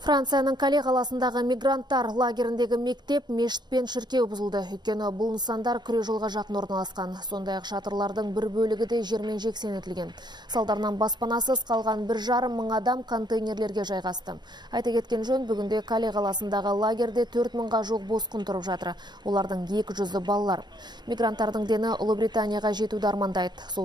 Францияның Кале қаласындағы мигранттар лагеріндегі мектеп, мешіт пен шіркеу бұзылды. Өйткені бұл нысандар күре жолға жақын орналасқан. Сондай-ақ шатырлардың бір бөлігі де жермен жексен етілген. Салдарынан баспанасыз қалған бір жарым мың адам контейнерлерге жайғасты. Айта кеткен жөн, бүгінде Кале қаласындағы лагерде 4 мыңға жуық босқын тұрып жатыр. Олардың 200-і балалар. Мигранттардың дені Ұлыбританияға жетуді армандайды. Сол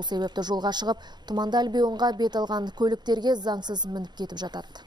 себепті жолға шығып, тұманды альбионға бет алған көліктерге заңсыз мініп кетіп жатады.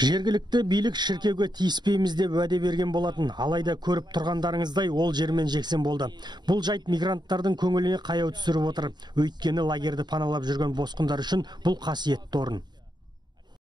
Жергілікті билік шіркеуге тиіспейміз деп уәде берген болатын. Алайда көріп тұрғандарыңыздай ол жермен жексен болды. Бұл жайт мигранттардың көңіліне қаяу түсіріп отыр. Өйткені лагерді паналап жүрген босқындар үшін бұл қасиетті орын.